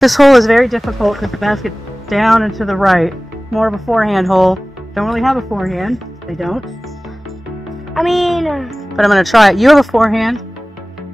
This hole is very difficult because the basket's down and to the right. More of a forehand hole. Don't really have a forehand. They don't. I mean, uh, But I'm going to try it. You have a forehand.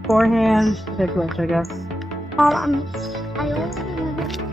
Forehand. Big glitch, I guess. um, I'm, I only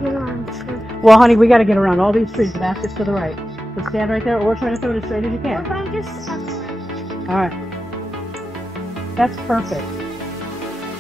have it. Well, honey, we got to get around all these trees. The basket's to the right. So stand right there or try to throw it as straight as you can. I'm just All right. That's perfect.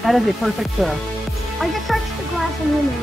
That is a perfect throw. I just touched the glass and you move.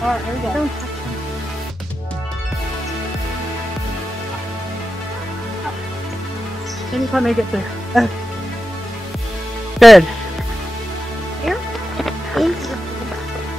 All right, here we go. Don't touch it. Maybe if I make it there. Good. Here?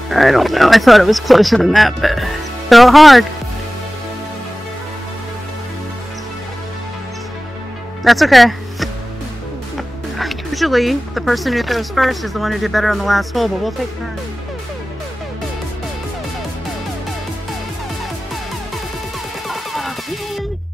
I don't know. I thought it was closer than that, but throw it hard. That's okay. Usually, the person who throws first is the one who did better on the last hole, but we'll take turns.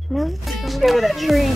No? Go with that tree.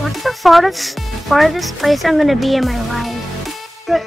What's the farthest, farthest place I'm gonna be in my life? Good.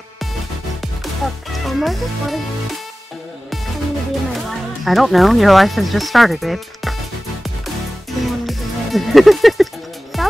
Where's the farthest I'm gonna be in my life? I don't know. Your life has just started, babe.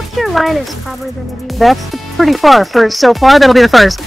South Carolina is probably gonna be. That's pretty far. For so far, that'll be the first.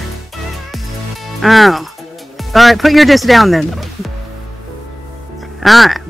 Oh. All right, put your disc down then. All right.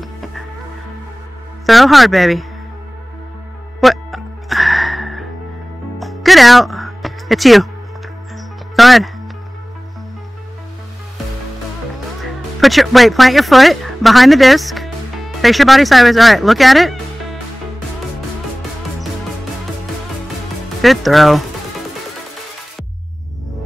Throw hard, baby. What? Good out. It's you. Go ahead. Put your wait. Plant your foot behind the disc. Face your body sideways. All right. Look at it. Good throw.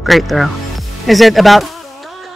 Great throw. Is it about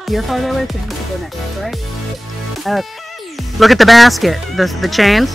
you're farther away, so you should go next, right? Okay. Look at the basket, the the chains.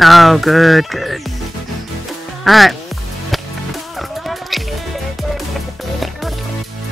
Oh, good, good. All right.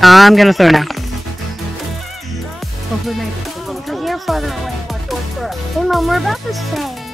I'm gonna throw now. Hopefully, make it. Because you're farther away. Hey, Mom, we're about the same.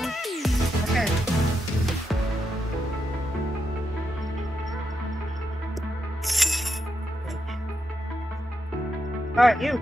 Alright, you.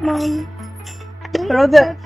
Mom. Throw the.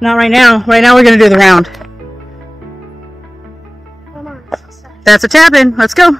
Not right now. Right now, we're going to do the round. Come on. That's what's happening. Let's go.